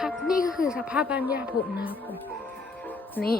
ครับ นี่ก็คือสภาพบ้านย่าผมนะครับผม นี่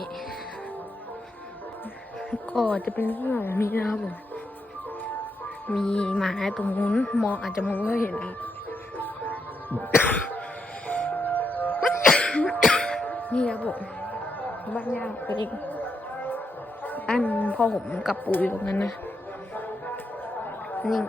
ก็จะเป็นเรื่องแบบนี้นะครับผม มีไม้ตรงนู้นมองอาจจะมองไม่เห็นนะนี่ครับผมบ้านย่าเองอันพ่อผมกับปู่อยู่ตรงนั้นนะ นี่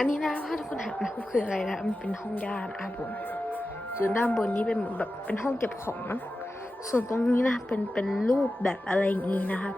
อันนี้นะถ้าทุกคนถามนะคืออะไรนะ มันเป็นห้องย่านะครับผมส่วนด้านบนนี้เป็นเหมือนแบบเป็นห้องเก็บของมั้งส่วนตรงนี้นะเป็นเป็นรูปแบบอะไรอย่างงี้นะครับ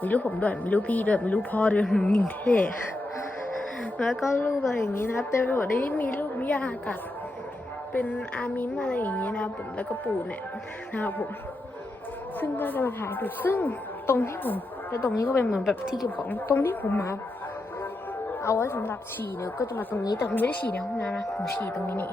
มีรูปผมด้วยมีรูปพี่ด้วยมีรูปพ่อด้วยยิงเท่แล้วก็รูปอะไรอย่างงี้นะครับเต็มไปหมดนี่มีรูปย่ากับเป็นอามิมอะไรอย่างงี้นะครับผมแล้วก็ปู่เนี่ยนะครับผมซึ่งก็จะมาถ่ายดูซึ่งตรงที่ผมแล้วตรงนี้ก็เป็นเหมือนแบบที่เก็บของตรงที่ผมมา เอาไว้สำหรับฉี่เนี่ยก็จะมาตรงนี้แต่ผมไม่ได้ฉี่ในห้องน้ำนะผมฉี่ตรงนี้นี่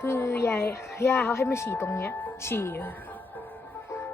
คือยายย่าเขาให้มาฉี่ตรงเนี้ย ฉี่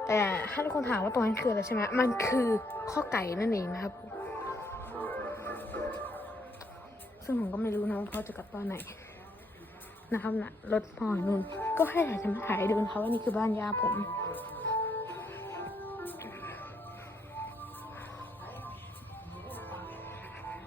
แต่ถ้าทุกคนถามว่าตรงนั้นคืออะไรใช่ไหมมันคือข้อไก่นั่นเองนะครับซึ่งผมก็ไม่รู้นะว่าพ่อจะกลับตอนไหนนะครับนะรถพ่อนู่นก็แค่อยากจะมาถ่ายดูนะคะว่านี่คือบ้านย่าผม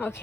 โอเค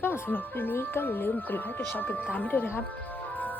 ก็สำหรับวันนี้ก็อย่าลืมกดไลค์กดแชร์ติดตามด้วยนะครับ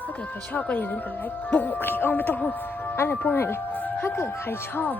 ถ้าเกิดใครชอบก็อย่าลืมกดไลค์ปุ๊บเอาไม่ต้องพูดอะไรพูดไหนเลยถ้าเกิดใครชอบ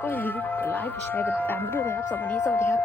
ก็อย่าลืมกดไลค์กดแชร์กดติดตามด้วยนะครับสำหรับวันนี้สวัสดีครับ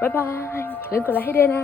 บ๊ายบายอย่าลืมกดไลค์ให้ด้วยนะ